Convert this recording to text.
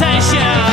在下